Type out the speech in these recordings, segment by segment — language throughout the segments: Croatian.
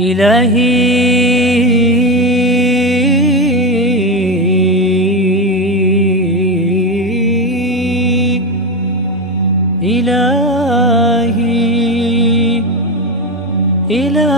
إلهي. إلهي. إلهي.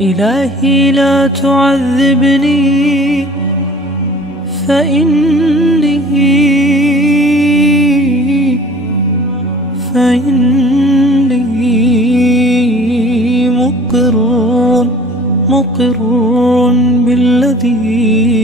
إلهي لا تعذبني فإني مقر بالذي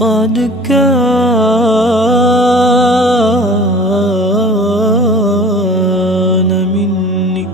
قد كان مني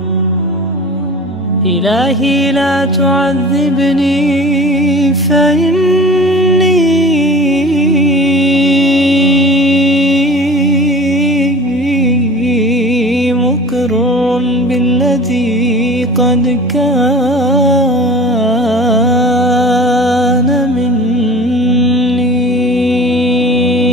إلهي لا تعذبني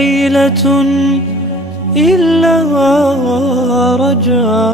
حيلة إلا رجائي.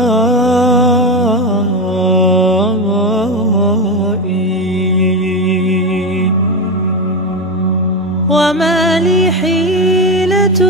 وما لي حيلة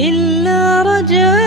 إلا رجائي.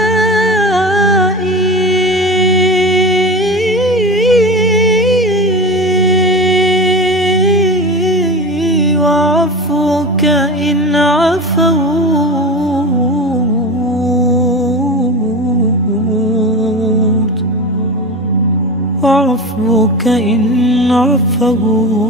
وعفوك إن عفوت.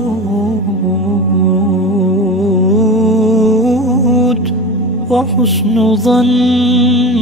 وحسن ظني.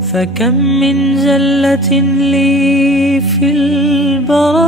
فكم من زلة لي في البرايا.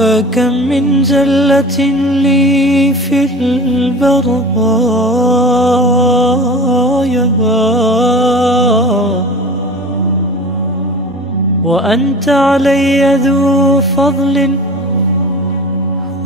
فكم من زلة لي في البرايا. وأنت علي ذو فضل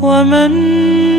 ومني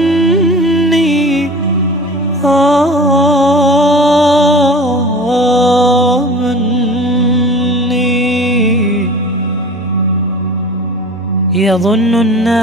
آمني يظن الناس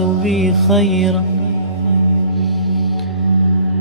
بي خيرا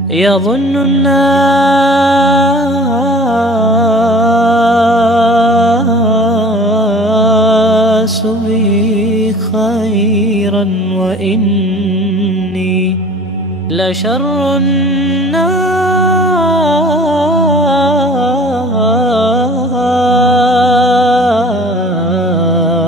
يظن الناس بي خيرا وإني لشر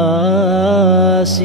الناس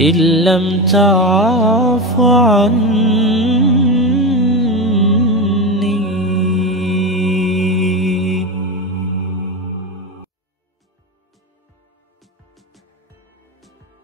إن لم تعف عني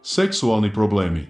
Seksualni problemi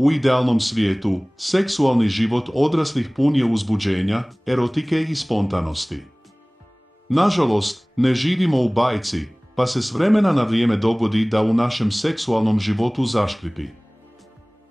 U idealnom svijetu, seksualni život odraslih pun je uzbuđenja, erotike i spontanosti. Nažalost, ne živimo u bajci, pa se s vremena na vrijeme dogodi da u našem seksualnom životu zaškripi.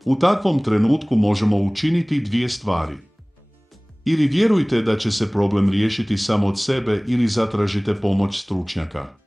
U takvom trenutku možemo učiniti dvije stvari. Ili vjerujte da će se problem riješiti samo od sebe ili zatražite pomoć stručnjaka.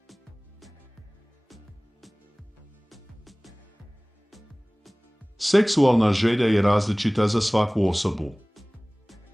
Seksualna želja je različita za svaku osobu.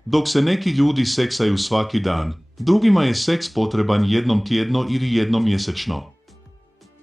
Dok se neki ljudi seksaju svaki dan, drugima je seks potreban jednom tjedno ili jednom mjesečno.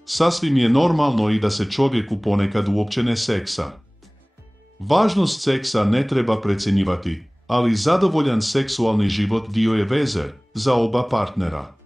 Sasvim je normalno i da se čovjeku ponekad uopće ne seksa. Važnost seksa ne treba precjenjivati, ali zadovoljan seksualni život dio je veze za oba partnera.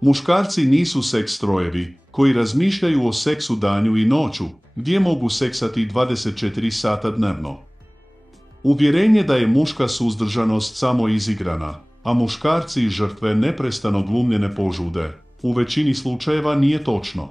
Muškarci nisu seks strojevi, koji razmišljaju o seksu danju i noću, gdje mogu seksati 24 sata dnevno. Uvjerenje da je muška suzdržanost samo izigrana, a muškarci i žrtve neprestano glumljene požude, u većini slučajeva nije točno.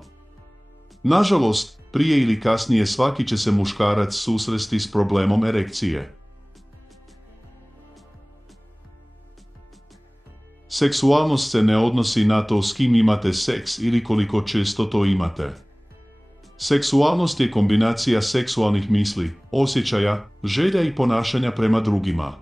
Nažalost, prije ili kasnije svaki će se muškarac susresti s problemom erekcije. Seksualnost se ne odnosi na to s kim imate seks ili koliko često to imate. Seksualnost je kombinacija seksualnih misli, osjećaja, želja i ponašanja prema drugima.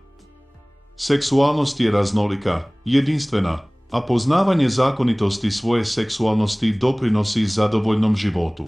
Seksualnost je raznolika, jedinstvena, a poznavanje zakonitosti svoje seksualnosti doprinosi zadovoljnom životu.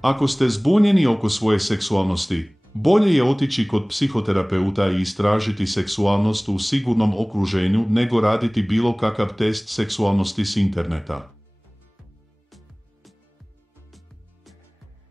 Ako ste zbunjeni oko svoje seksualnosti, bolje je otići kod psihoterapeuta i istražiti seksualnost u sigurnom okruženju nego raditi bilo kakav test seksualnosti s interneta.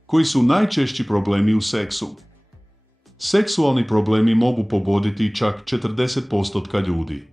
Koji su najčešći problemi u seksu? Seksualni problemi mogu pogoditi čak 40% ljudi.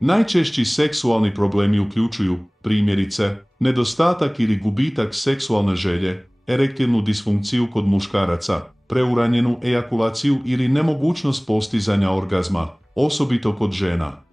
Najčešći seksualni problemi uključuju, primjerice, nedostatak ili gubitak seksualne želje, erektilnu disfunkciju kod muškaraca, preuranjenu ejakulaciju ili nemogućnost postizanja orgazma, osobito kod žena.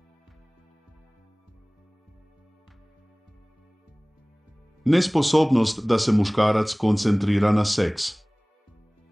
Nesposobnost da se muškarac koncentrira na seks.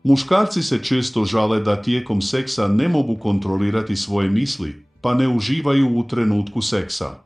Muškarci se često žale da tijekom seksa ne mogu kontrolirati svoje misli, pa ne uživaju u trenutku seksa.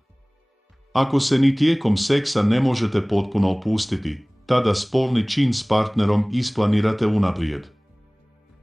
Ako se ni tijekom seksa ne možete potpuno opustiti, tada spolni čin s partnerom isplanirate unaprijed.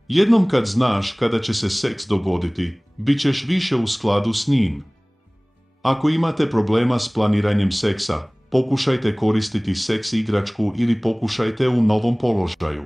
Jednom kad znaš kada će se seks dogoditi, bit ćeš više u skladu s njim. Ako imate problema s planiranjem seksa, pokušajte koristiti seks igračku ili pokušajte u novom položaju.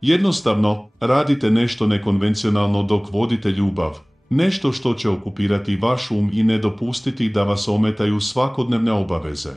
Jednostavno, radite nešto nekonvencionalno dok vodite ljubav, nešto što će okupirati vaš um i ne dopustiti da vas ometaju svakodnevne obaveze.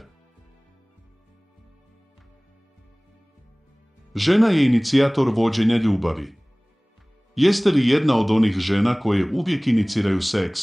Žena je inicijator vođenja ljubavi. Jeste li jedna od onih žena koje uvijek iniciraju seks?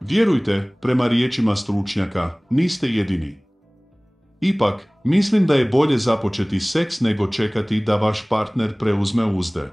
Vjerujte, prema riječima stručnjaka, niste jedini. Ipak, mislim da je bolje započeti seks nego čekati da vaš partner preuzme uzde.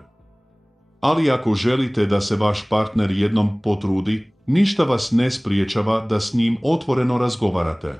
Ali ako želite da se vaš partner jednom potrudi, ništa vas ne spriječava da s njim otvoreno razgovarate.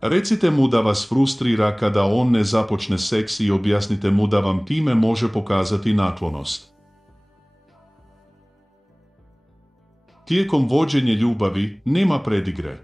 Recite mu da vas frustrira kada on ne započne seks i objasnite mu da vam time može pokazati naklonost. Tijekom vođenja ljubavi nema predigre.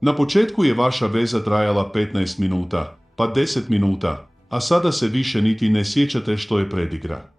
Na početku je vaša veza trajala 15 minuta, pa 10 minuta, a sada se više niti ne sjećate što je predigra.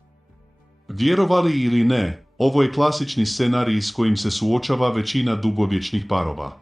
Vjerovali ili ne, ovo je klasični scenarij s kojim se suočava većina dugovječnih parova.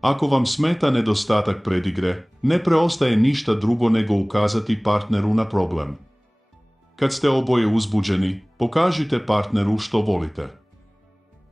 Ako vam smeta nedostatak predigre, ne preostaje ništa drugo nego ukazati partneru na problem. Kad ste oboje uzbuđeni, pokažite partneru što volite.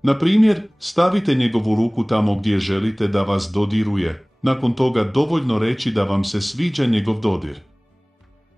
Na primjer, stavite njegovu ruku tamo gdje želite da vas dodiruje, nakon toga dovoljno reći da vam se sviđa njegov dodir.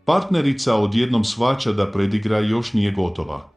Partnerica odjednom shvaća da predigra još nije gotova.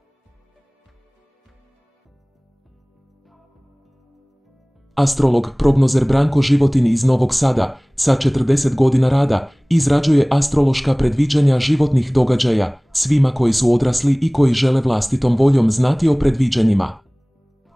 Astrolog prognozer Branko Životin iz Novog Sada, sa 40 godina rada, izrađuje astrološka predviđanja životnih događaja, svima koji su odrasli i koji žele vlastitom voljom znati o predviđanjima.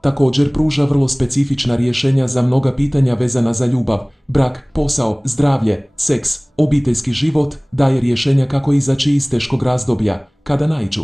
Također pruža vrlo specifična rješenja za mnoga pitanja vezana za ljubav, brak, posao, zdravlje, seks, obiteljski život, daje rješenja kako izaći iz teškog razdoblja, kada najđu.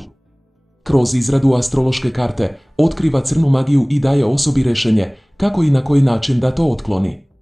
Kroz izradu astrološke karte, otkriva crnu magiju i daje osobi rješenje, kako i na koji način da to otkloni.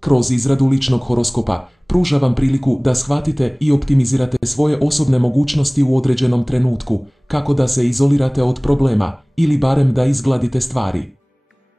Kroz izradu ličnog horoskopa, pruža vam priliku da shvatite i optimizirate svoje osobne mogućnosti u određenom trenutku, kako da se izolirate od problema ili barem da izgladite stvari.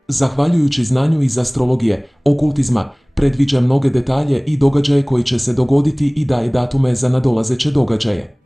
Zahvaljujući znanju iz astrologije, okultizma, predviđa mnoge detalje i događaje koji će se dogoditi i daje datume za nadolazeće događaje.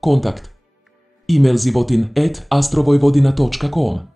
Kontakt Email zivotin at astrovojvodina.com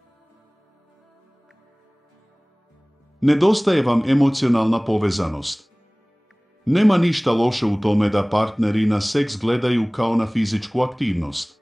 Nedostaje vam emocionalna povezanost. Nema ništa loše u tome da partneri na seks gledaju kao na fizičku aktivnost.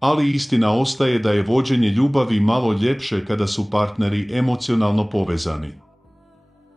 Ali istina ostaje da je vođenje ljubavi malo ljepše kada su partneri emocionalno povezani.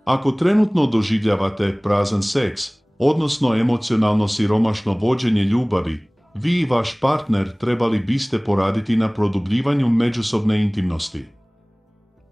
Ako trenutno doživljavate prazan seks, odnosno emocionalno siromašno vođenje ljubavi, vi i vaš partner trebali biste poraditi na produbljivanju međusobne intimnosti.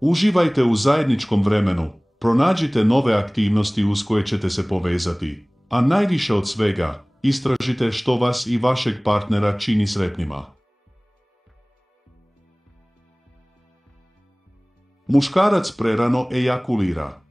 Uživajte u zajedničkom vremenu, pronađite nove aktivnosti uz koje ćete se povezati, a najviše od svega, istražite što vas i vašeg partnera čini sretnima. Muškarac prerano ejakulira.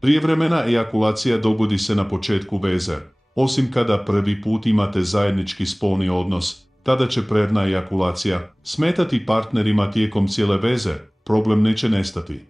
Prijevremena ejakulacija dogodi se na početku veze, osim kada prvi put imate zajednički spolni odnos, tada će prerna ejakulacija smetati partnerima tijekom cijele veze, problem neće nestati.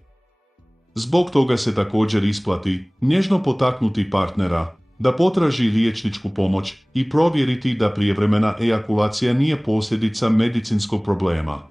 Zbog toga se također isplati nježno potaknuti partnera da potraži liječničku pomoć i provjeriti da prijevremena ejakulacija nije posljedica medicinskog problema.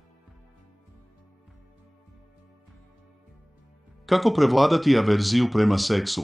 Kako prevladati averziju prema seksu?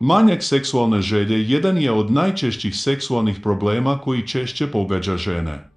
Manjak seksualne želje jedan je od najčešćih seksualnih problema koji češće pogađa žene.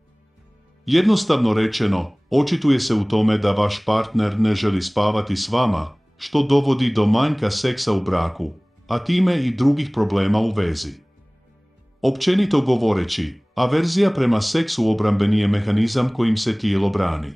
Jednostavno rečeno, očituje se u tome da vaš partner ne želi spavati s vama, što dovodi do manjka seksa u braku, a time i drugih problema u vezi. Općenito govoreći, averzija prema seksu obrambeni je mehanizam kojim se tijelo brani.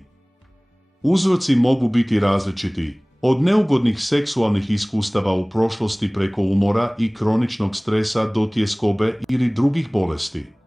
Uzroci mogu biti različiti, od neugodnih seksualnih iskustava u prošlosti preko umora i kroničnog stresa do tjeskobe ili drugih bolesti.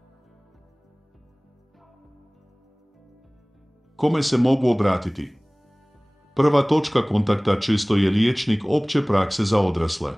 Kome se mogu obratiti? Prva točka kontakta čisto je liječnik opće prakse za odrasle.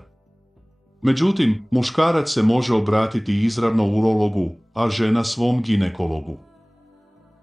Međutim, muškarac se može obratiti izravno urologu, a žena svom ginekologu.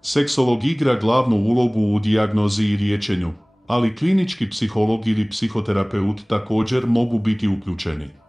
Seksolog igra glavnu ulogu u dijagnozi i liječenju, ali klinički psiholog ili psihoterapeut također mogu biti uključeni.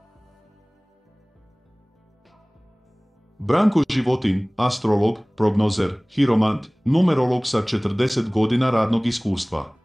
Branko Životin, astrolog, prognozer, hiromant, numerolog sa 40 godina radnog iskustva.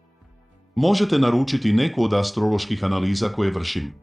Možete naručiti neku od astroloških analiza koje vršim.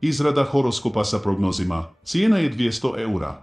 Izrada horoskopa sa prognozima. Cijena je 200 eura.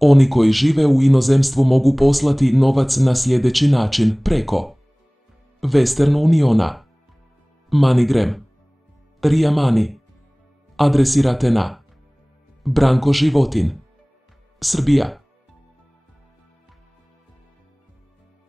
Oni koji žive u inozemstvu mogu poslati novac na sljedeći način preko Western Uniona, MoneyGram, Ria Money. Adresirate na Branko Životin, Srbija.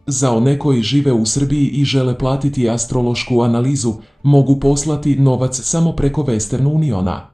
Za one koji žive u Srbiji i žele platiti astrološku analizu, mogu poslati novac samo preko Western Uniona.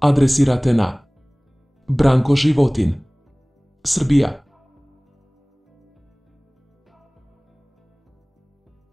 Adresirate na Branko Životin, Srbija.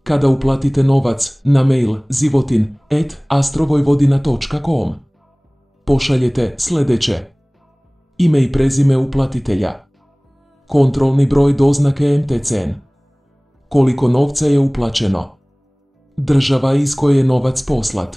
Kada uplatite novac na mail zivotin.astrovojvodina.com pošaljete sljedeće. Ime i prezime uplatitelja, kontrolni broj doznake MTCN, koliko novca je uplaćeno, država iz koje je novac poslat,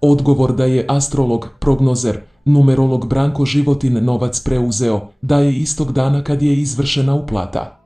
odgovor da je astrolog, prognozer, numerolog Branko Životin novac preuzeo, da je istog dana kad je izvršena uplata.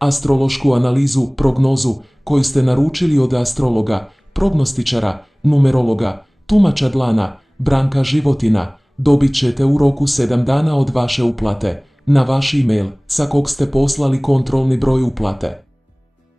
Astrološku analizu, prognozu koju ste naručili od astrologa, prognostičara, numerologa, tumača dlana, Branka Životina, dobit ćete u roku 7 dana od vaše uplate, na vaš e-mail sa kog ste poslali kontrolni broj uplate.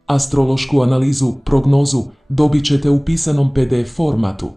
Astrološku analizu, prognozu dobit ćete u pisanom PDF formatu.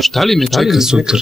Šta li me čeka sutra?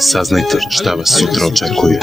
Saznajte šta vas sutra očekuje.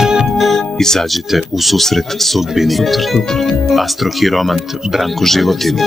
Izađite u susret sudbini. Astrohiromant Branko Životin.